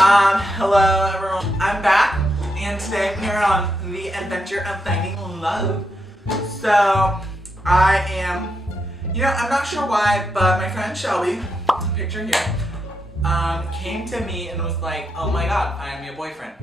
Um, hello everyone. I'm back, and today I'm here on the adventure of finding love. So, I am, you know, I'm not sure why, but my friend Shelby, picture here, um, came to me and was like, oh my god, find me a boyfriend.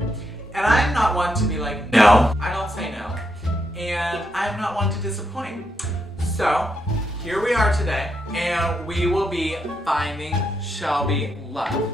And I'm not one to be like, no. I don't say no. And I'm not one to disappoint. So, here we are today, and we will be finding Shelby love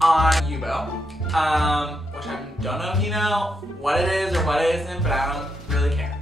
on Yubo, um, which I don't know if you know what it is or what it isn't, but I don't really care.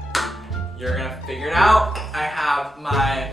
You're gonna figure it out. I have my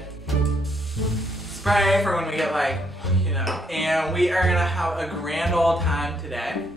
spray for when we get like, you know, and we are gonna have a grand old time today.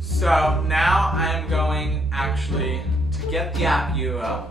So now I'm going actually to get the app Yubo,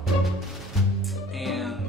and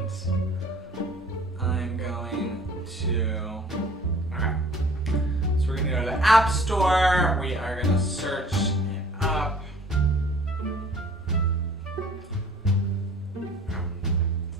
go to the App Store. We are gonna search it up.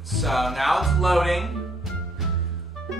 So now it's loading.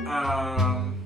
Um,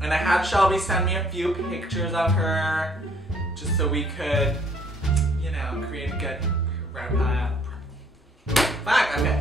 and I had Shelby send me a few pictures of her just so we could, you know, create a good profile. Fuck, okay.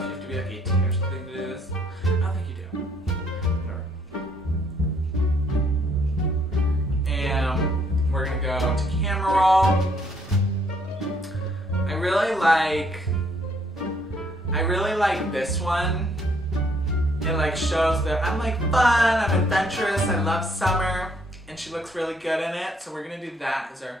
Adventurous, I love summer, and she looks really good in it. So we're gonna do that as our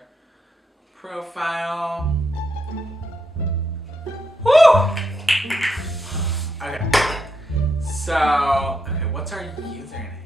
profile. Woo! Okay. So, okay, what's our username?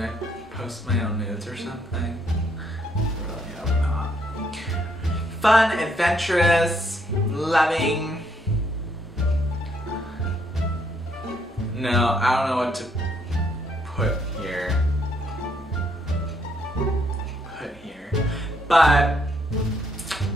Did I post my own nudes or something? Really hope not. Fun, adventurous, loving. No, I don't know what to put here. Put here. But,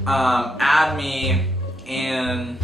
um, add me in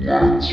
Let's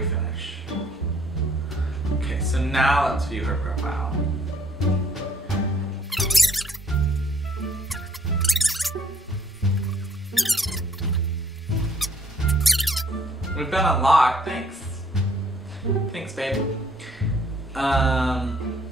we finish? Okay, so now let's view her profile. We've been unlocked, thanks. Thanks, babe. Um,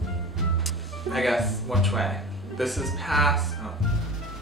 I guess, which way? This is pass, oh,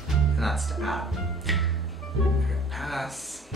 and that's to add. Pass.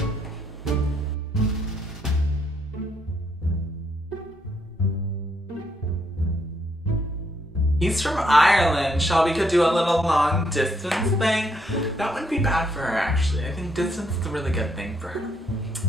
He's from Ireland. Shelby could do a little long distance thing. That wouldn't be bad for her, actually. I think distance is a really good thing for her.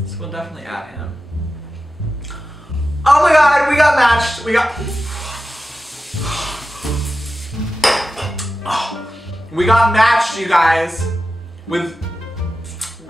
So we'll definitely add him. Oh my god, we got matched. We got. Oh, we got matched, you guys, with.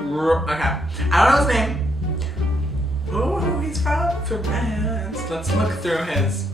Okay, I don't know his name. Oh, he's from France. Let's look through his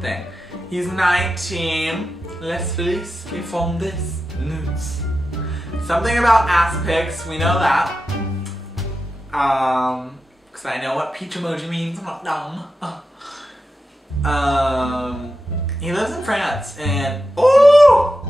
thing. He's 19. Les Felices qui font des nudes. Something about ass pics, we know that. Um, because I know what peach emoji means, I'm not dumb. Um, he lives in France and, oh!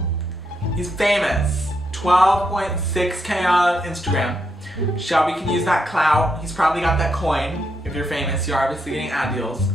He's famous. 12.6k on Instagram. Shelby can use that clout. He's probably got that coin. If you're famous, you're obviously getting ad deals.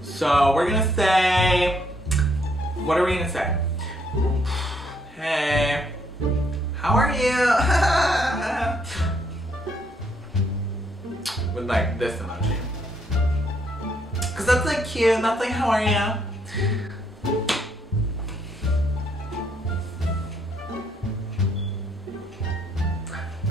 So we're gonna say, what are we gonna say? Hey, how are you? With like this emoji. Cause that's like cute. That's like, how are you?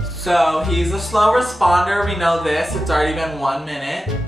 So he's a slow responder. We know this. It's already been one minute.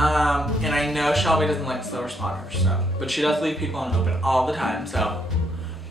Um, and I know Shelby doesn't like slow responders, so but she does leave people on open all the time, so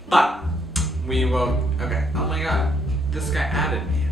but we will okay. Oh my god. This guy added me.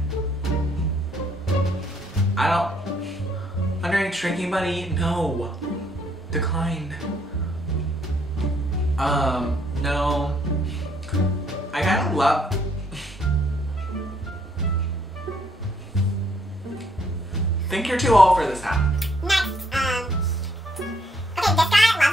I don't underage drinking buddy, no. Declined. Um, no. I kinda love Think you're too old for this app. Next, okay, this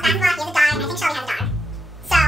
guy loves basketball. He has a dog, and I think Shelby has a dog. So,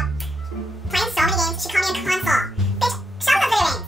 playing so many games, she called me a console. Bitch, Shelby does video games.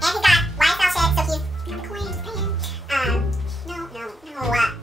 And he's got YSL shit, so he's got the coins, paying. Um, no, no, no, uh, no, no, no, no, uh.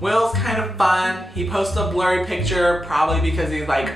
Will's kind of fun. He posts a blurry picture probably because he's like,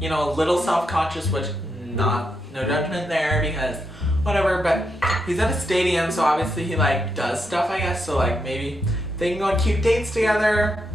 you know, a little self-conscious, which not no judgment there because whatever, but he's at a stadium, so obviously he like does stuff, I guess. So like maybe they can go on cute dates together.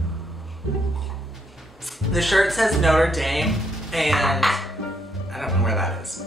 The shirt says Notre Dame, and I don't know where that is.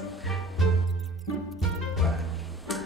But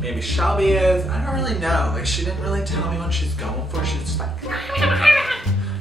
maybe Shelby is. I don't really know. Like she didn't really tell me what she's going for. She's just like,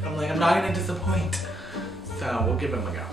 I'm like, I'm not gonna disappoint. So we'll give him a go.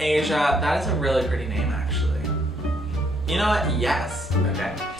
Asia, that is a really pretty name actually. You know what? Yes. Okay.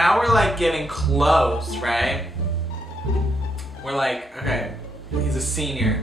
Now we're like getting close, right? We're like, okay, he's a senior.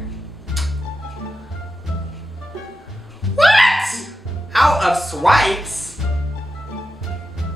What? Out of swipes?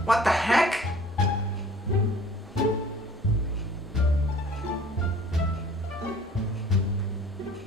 What the heck?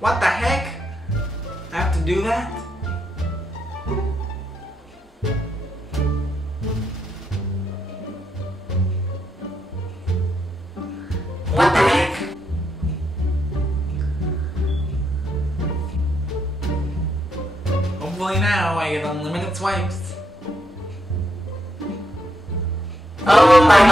What the heck? I have to do that?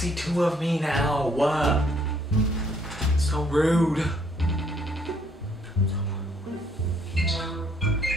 See two of me now. What? So rude.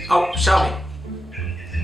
Oh, Shelby.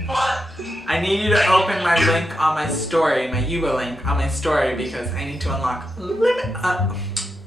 What? I need you to open my link on my story, my Yubo link on my story because I need to unlock limit, uh,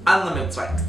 unlimited swipes.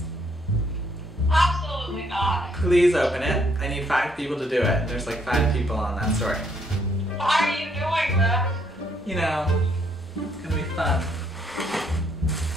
Absolutely not. Please open it. I need five people to do it. There's like five people on that story. Why are you doing that? You know, it's gonna be fun.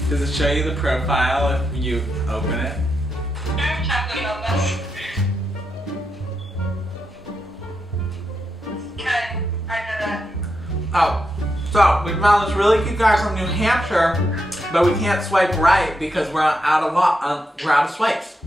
Does it show you the profile if you open it? I'm checking on this. Okay, I did it. Oh, so we found this really cute guy from New Hampshire, but we can't swipe right because we're out of lo- um, we're out of swipes.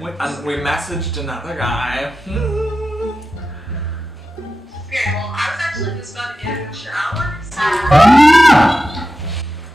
We, um, we messaged another guy. okay, well, I was actually just about to get in the shower. So,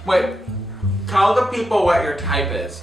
Wait, tell the people what your type is.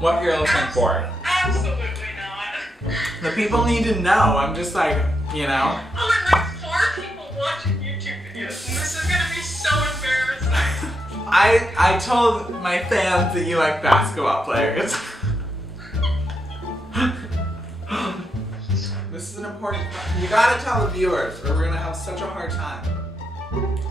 What you're looking for. absolutely not. The people need to know. I'm just like, you know. Oh, and like four people watching YouTube videos, and this is gonna be so embarrassing. I I told my fans that you like basketball players. this is an important. You gotta tell the viewers, or we're gonna have such a hard time.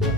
Your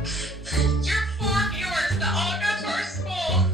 four viewers that all go to our school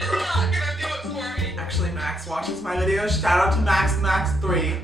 is not gonna do it for me. Actually, Max watches my videos. Shout out to Max Max Three,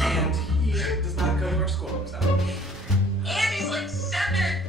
and he does not go to our school. So Andy's like seven.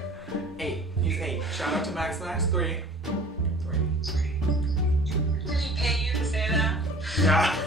snacks. Three. Three. Did he pay you to say that? Yeah.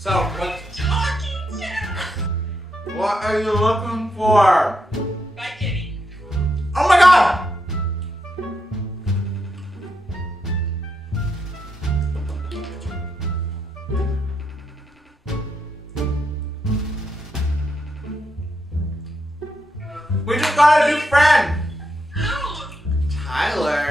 So, what, Talking to. what are you looking for?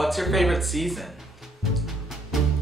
What's your favorite season?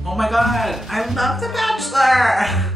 Oh my god, I love The Bachelor!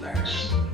Bachelor.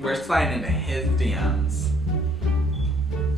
We're sliding into his DMs.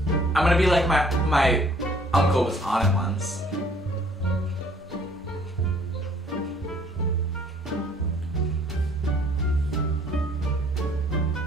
I'm gonna be like my my uncle was on it once.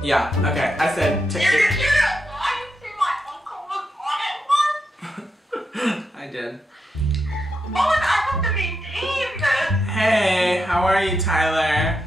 Yeah, okay, I said to You're gonna lie and say my uncle was on it once? I did. Oh, and I have to maintain this. Hey, how are you, Tyler?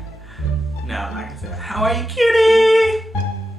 No, I'm not gonna say that. How are you, cutie?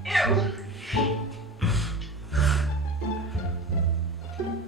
Ew.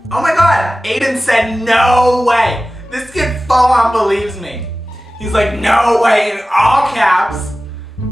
Oh my god, Aiden said no way. This kid full on believes me. He's like, no way, in all caps.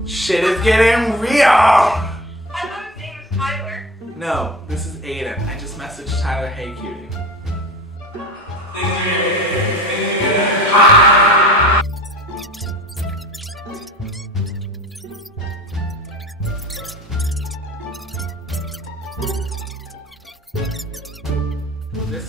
Shit is getting real. I thought his name was Tyler. No, this is Aiden. I just messaged Tyler, hey, cutie. This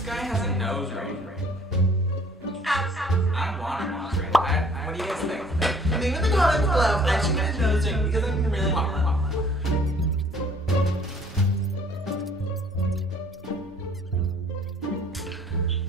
guy has a nose ring. I want a nose ring. I, I, what do you guys think? Leave in the comments below. I should get a nose ring because I really want one.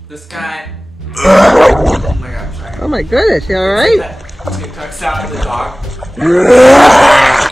This guy. oh my god, sorry. Oh my goodness, you alright? TikTok sound of the dog.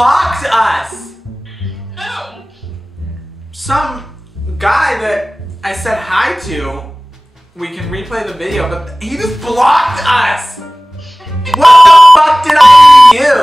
Blocked us! No. Some guy that I said hi to. We can replay the video, but he just blocked us! What the fuck did I do? to you?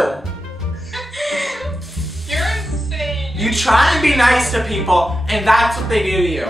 You're insane. You try and be nice to people, and that's what they do to you.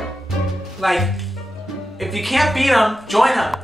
Like, if you can't beat them, join them.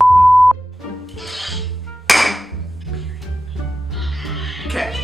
Okay, them.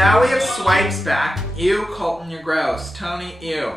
Now we have swipes back. Ew, Colton, you're gross. Tony, ew.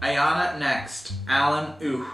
Ayana, next. Alan, ooh.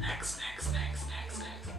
Next, next, next, next, next.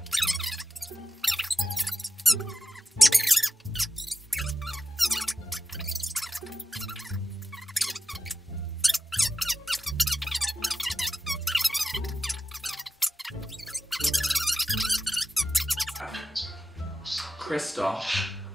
Crystal.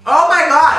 Oh my god!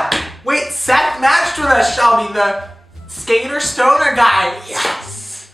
Matched with us, Shelby, the skater stoner guy. Yes!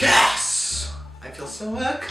Yes! I feel so accomplished.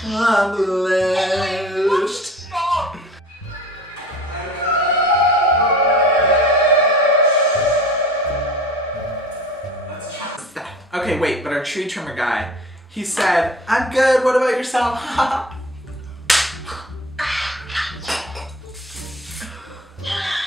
Okay, wait, but our tree trimmer guy, he said, I'm good, what about yourself?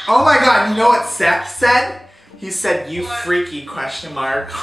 oh my god, you know what Seth said? He said, you freaky question mark.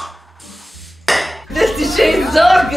This is Shane's dog.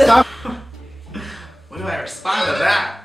What do I respond to that?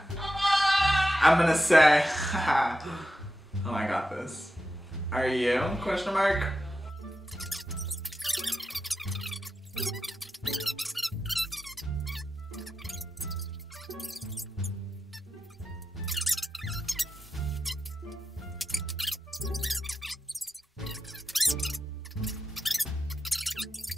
I'm gonna say, oh I got this. Are you? Question mark.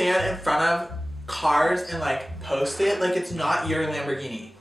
Stand in front of cars and like post it like it's not your Lamborghini.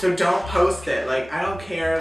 So don't post it. Like I don't care.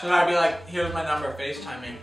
Should I be like, here's my number, FaceTime me?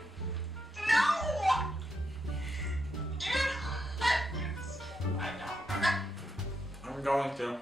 going to.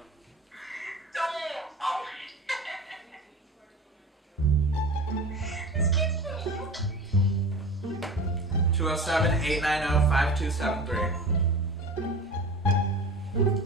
Two zero seven eight nine zero five two seven three.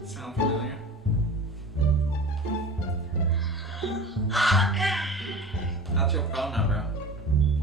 Sound familiar? That's your phone number.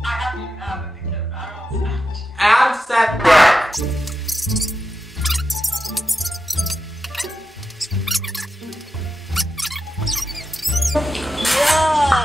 I have your number because I don't. Abs that.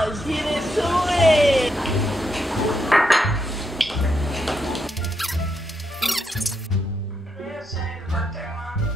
Get into it.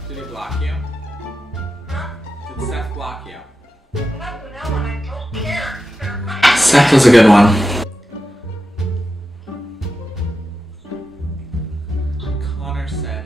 Did he block you? Huh? Did Seth block you? Seth was a good one. Connor said,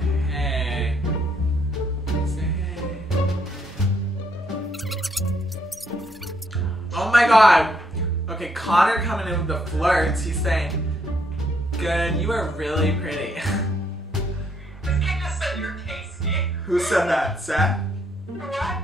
Oh my god. Okay, Connor coming in with the flirts. He's saying, good, you are really pretty. This kid just said you're tasty. Who said that? Seth? What?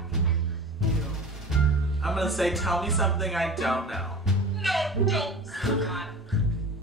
I'm gonna say, tell me something I don't know. No, don't.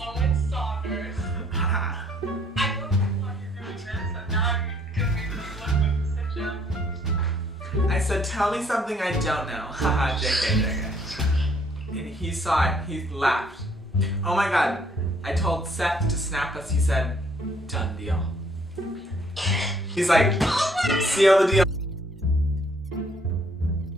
Owen oh, Saunders. I don't know why you're doing this, and now you're gonna make me look like such a. I said, tell me something I don't know. Haha, JK, JK. And he saw it. He laughed. Oh my god. I told Seth to snap us. He said, done deal. He's like, seal the deal.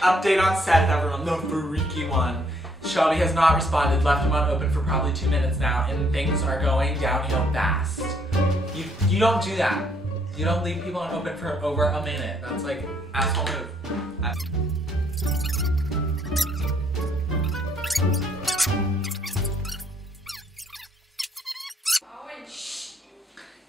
Update on Seth, everyone. The freaky one. Shelby has not responded, left him unopened for probably two minutes now, and things are going downhill fast. You you don't do that. You don't leave people unopened for over a minute. That's like asshole move.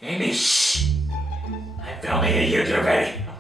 Amy, shh. I'm filming a YouTube video.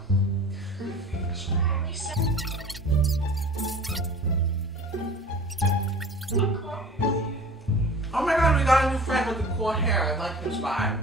Got a new friend with the cool hair. I like his vibe.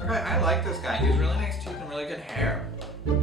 Okay, I like this guy. He's really nice teeth and really good hair. He's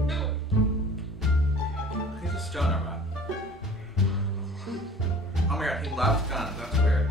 a stoner, but. Oh my god, he loves guns. That's weird.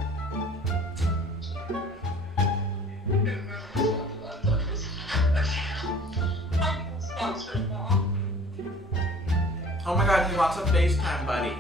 Oh my god, he wants a FaceTime buddy.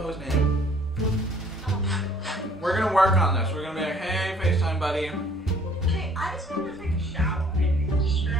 I don't know his name. We're gonna work on this. We're gonna be like, hey, FaceTime buddy. Hey, I just want to take a shower. Maybe it's true.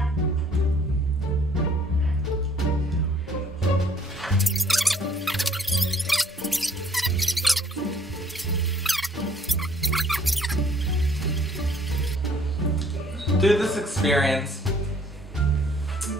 Through this experience,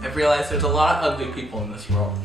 I've realized there's a lot of ugly people in this world.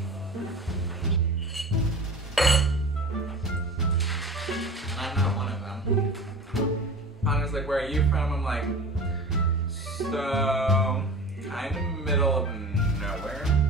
Like, where are you from? I'm like, so, kind of middle of nowhere.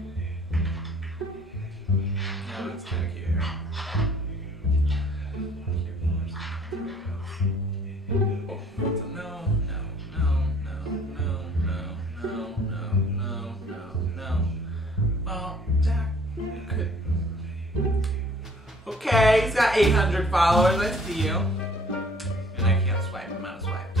Got 800 followers. I see you. And I can't swipe. I'm out of swipes.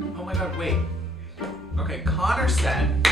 Oh my god, wait. Okay, Connor said.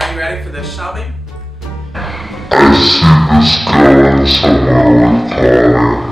Are you ready for this, Shelby? I this going somewhere with Connor.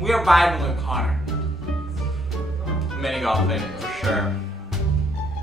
We are vibing with Connor. Mini golfing for sure.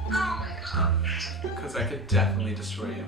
Oh my god. Because I could definitely destroy you.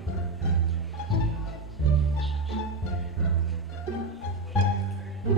Oh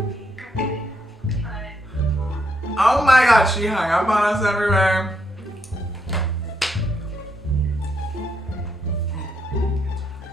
my god, she hung up on us everywhere.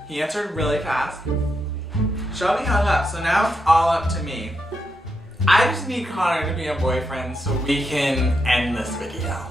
He answered really fast. Shelby hung up, so now it's all up to me. I just need Connor to be a boyfriend so we can end this video.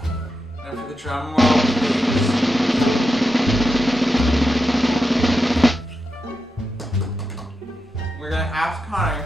Now for the drum roll, please. We're gonna ask Connor,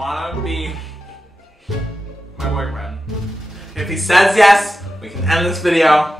wanna be my boyfriend? If he says yes, we can end this video.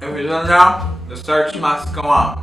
If he doesn't know, the search must go on.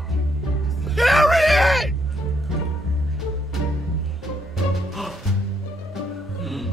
Hmm.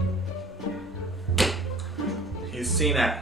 He's seen it.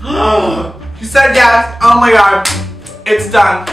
he said yes. Oh my god. It's done.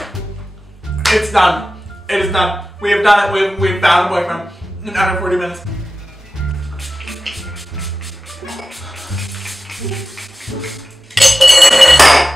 It's done. It is done. We have done it. We've, we've found a boyfriend in under 40 minutes.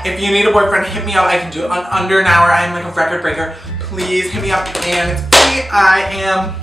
If you need a boyfriend, hit me up. I can do it on under an hour. I'm like a record breaker. Please hit me up. And it's me. I am.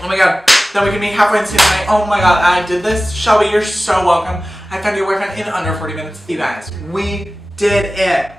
Oh my god. Then we can meet halfway into the night. Oh my god, I did this. Shelby, you're so welcome. I found your boyfriend in under 40 minutes. You guys, we did it.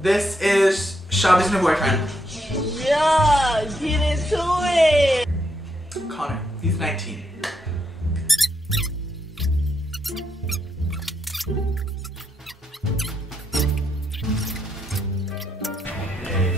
This is Shelby's new boyfriend, Yeah, get into it. Connor. He's 19.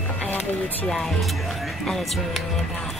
I have a UTI, and it's really, really bad.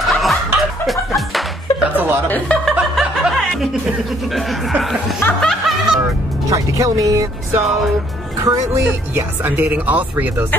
That's a lot of. or tried to kill me. So currently, yes, I'm dating all three of those.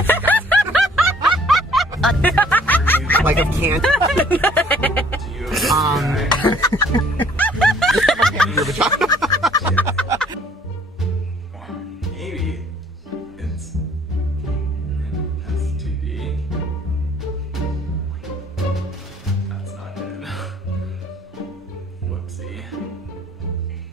like of can't. Um.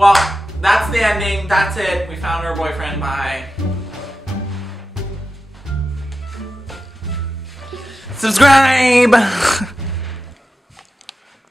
Well, that's the ending. That's it. We found our boyfriend. Bye. Subscribe!